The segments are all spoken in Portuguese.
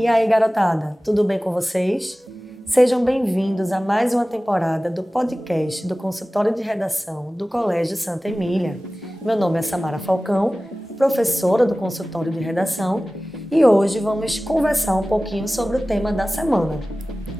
E aí, garotada, tudo bem com vocês? Sejam bem-vindos a mais uma temporada do podcast do consultório de redação do Colégio Santa Emília. Meu nome é Samara Falcão, professora do consultório de redação, e hoje vamos conversar um pouquinho sobre o tema da semana.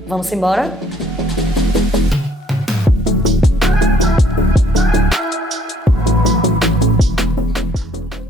Vamos embora?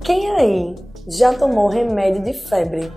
Quem aí já tomou remédio de febre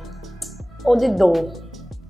ou de dor,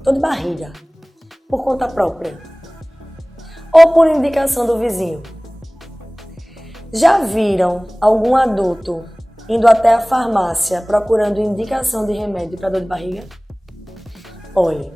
ou de barriga, por conta própria? Ou por indicação do vizinho? Já viram algum adulto indo até a farmácia procurando indicação de remédio para dor de barriga? Olhe,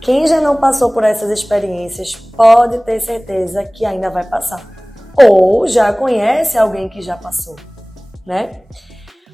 quem já não passou por essas experiências pode ter certeza que ainda vai passar. Ou já conhece alguém que já passou, né?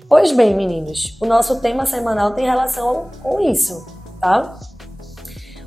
Pois bem, meninos, o nosso tema semanal tem relação com isso, tá?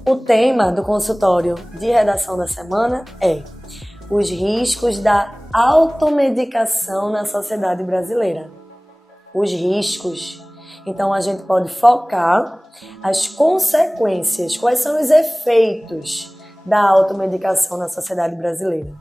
O tema do consultório de redação da semana é os riscos da automedicação na sociedade brasileira. Os riscos. Então a gente pode focar as consequências, quais são os efeitos da automedicação na sociedade brasileira.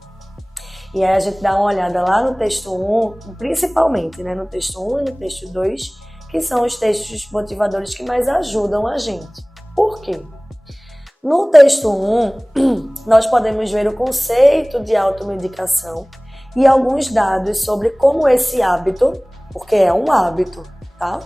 E aí a gente dá uma olhada lá no texto 1, principalmente, né, no texto 1 e no texto 2, que são os textos motivadores que mais ajudam a gente. Por quê? No texto 1, nós podemos ver o conceito de automedicação e alguns dados sobre como esse hábito, porque é um hábito, tá?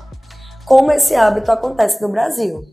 Como esse hábito acontece no Brasil.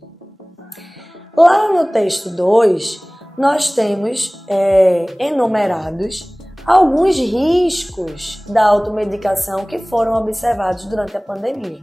Lá no texto 2, nós temos é, enumerados alguns riscos da automedicação que foram observados durante a pandemia.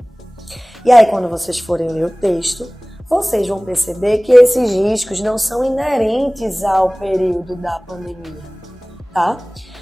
E aí, quando vocês forem ler o texto, vocês vão perceber que esses riscos não são inerentes ao período da pandemia, tá?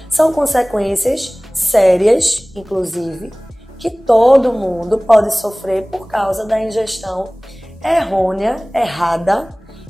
São consequências sérias, inclusive, que todo mundo pode sofrer por causa da ingestão errônea, errada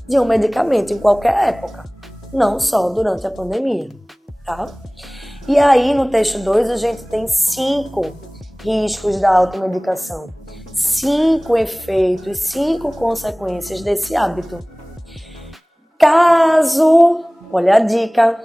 de um medicamento em qualquer época, não só durante a pandemia tá? E aí no texto 2 a gente tem cinco riscos da automedicação, cinco efeitos, cinco consequências desse hábito. Caso, olha a dica,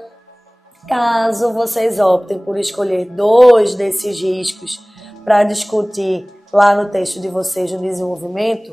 caso vocês optem por escolher dois desses riscos para discutir lá no texto de vocês no desenvolvimento,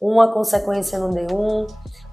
uma consequência no D1,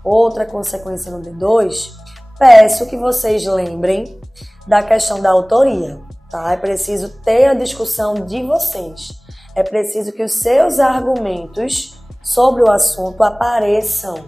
outra consequência no D2, peço que vocês lembrem da questão da autoria, tá? É preciso ter a discussão de vocês. É preciso que os seus argumentos sobre o assunto apareçam.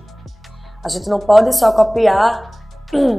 A gente não pode só copiar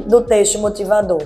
do texto motivador,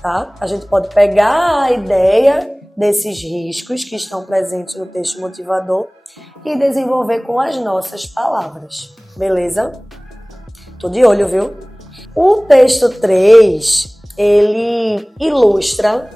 tá? A gente pode pegar a ideia desses riscos que estão presentes no texto motivador e desenvolver com as nossas palavras, beleza? Tô de olho, viu? O texto 3, ele ilustra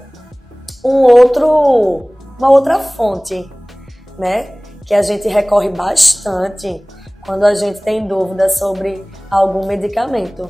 um outro, uma outra fonte, né? Que a gente recorre bastante quando a gente tem dúvida sobre algum medicamento.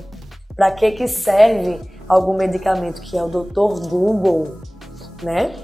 Para que que serve algum medicamento que é o Dr. Google, né?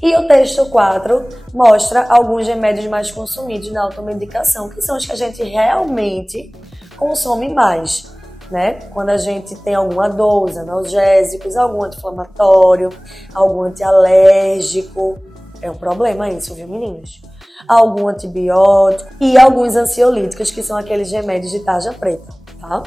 E o texto 4 mostra alguns remédios mais consumidos na automedicação, que são os que a gente realmente consome mais né? Quando a gente tem alguma os analgésicos, algum anti-inflamatório, algum antialérgico, é um problema isso, viu, meninas? Algum antibiótico e alguns ansiolíticos, que são aqueles remédios de tarja preta, tá?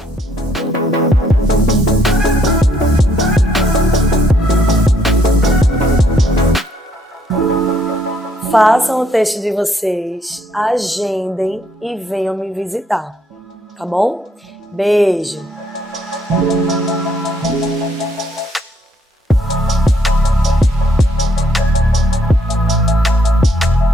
Façam o teste de vocês, agendem e venham me visitar, tá bom? Beijo! Thank you.